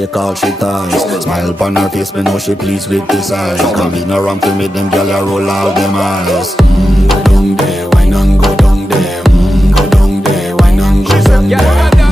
Take all she ties Smile upon her face, me know she pleased with this eyes Come in around to me, them, girl, I roll all them eyes. Mmm, go down there, why none go down there. Mmm, go down there, why none go down there.